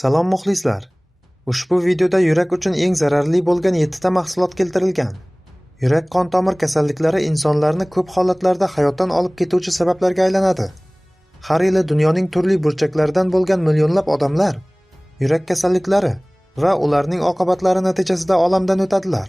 Salom muxlislar! Ushbu videoda yurak uchun eng zararli bo'lgan 7 ta mahsulot keltirilgan. Yurak-qon tomir kasalliklari insonlarni ko'p holatlarda hayotdan olib ketuvchi sabablarga aylanadi. Har yili dunyoning turli burchaklaridan bo'lgan millionlab odamlar yurak kasalliklari va ularning oqibatlari natijasida olamdan o'tadilar.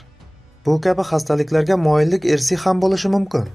Bu kabi xastaliklarga moyillik irsiy ham bo'lishi mumkin.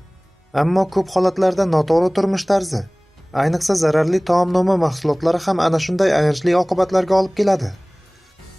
Ammo ko'p holatlarda noto'g'ri turmush tarzi, ayniqsa zararli taomnoma mahsulotlari ham ana shunday ayanchli oqibatlarga olib keladi.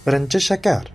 Birinchi shakar.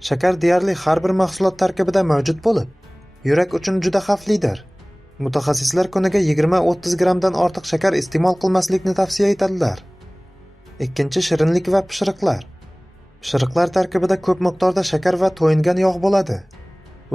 Shakar deyarli har bir mahsulot tarkibida mavjud bo'lib, yurak uchun juda xavflidir. Mutaxassislar kuniga 20-30 grammdan ortiq shakar iste'mol qilmaslikni tavsiya etadilar. Ikkinchi shirinlik va pishiriqlar. Pishiriqlar tarkibida ko'p miqdorda shakar va to'yingan yog' bo'ladi.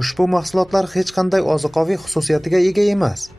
Ushbu mahsulotlar hech qanday ozuqaviy xususiyatiga ega emas.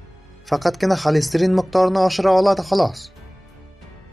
Faqatgina xolesterin miqdorini oshira oladi xolos.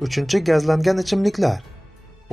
Uchinchi gazlangan ichimliklar.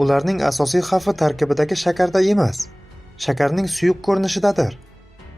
Ularning asosiy xavfi tarkibidagi shakarda emas, shakarning suyuq ko'rinishidadir.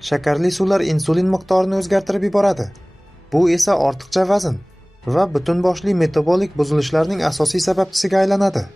Shakarli suvlar insulin miqdorini o'zgartirib yuboradi. Bu esa ortiqcha vazn va butun boshli metabolik buzilishlarning asosiy sababchisiga aylanadi.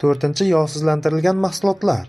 To'rtinchi yog'sizlantirilgan mahsulotlar.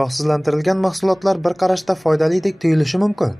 Yog'sizlantirilgan mahsulotlar bir qarashda foydalidek tuyulishi mumkin,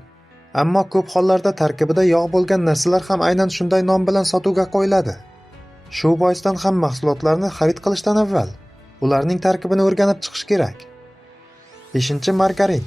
ammo ko'p hollarda tarkibida yog' bo'lgan narsalar ham aynan shunday nom bilan sotuvga qo'yiladi. Shu boisdan ham mahsulotlarni xarid qilishdan avval ularning tarkibini o'rganib chiqish kerak. 5-margarin.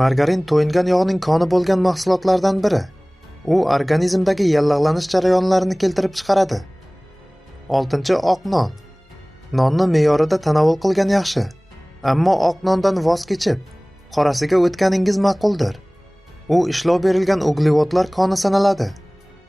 Margarin to'yingan yog'ning koni bo'lgan mahsulotlardan biri. U organizmdagi yallig'lanish jarayonlarini keltirib chiqaradi. 6-oq non. Nonni me'yorida tanovul qilgan yaxshi, ammo oq nondan voz kechib, qorasiga o'tganingiz ma'quldir. U ishlov berilgan uglevodlar koni sanaladi.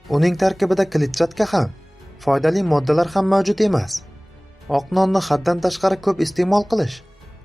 Uning tarkibida kletchatka ham, foydali moddalar ham mavjud emas. Oq nonni haddan tashqari ko'p iste'mol qilish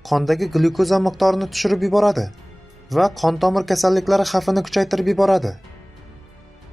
qondagi glyukoza miqdorini tushirib yuboradi va qon tomir kasalliklari xavfini kuchaytirib yuboradi.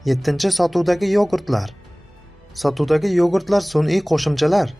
7. Sotuvdagi yogurtlar. Sotuvdagi yogurtlar sun'iy qo'shimchalar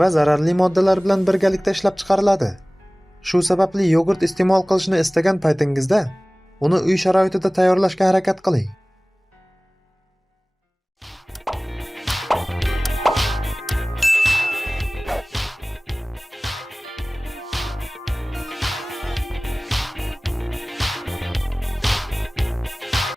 va zararli moddalar bilan birgalikda ishlab chiqariladi. Shu sababli yogurt iste'mol qilishni istagan paytingizda uni uy sharoitida tayyorlashga harakat qiling.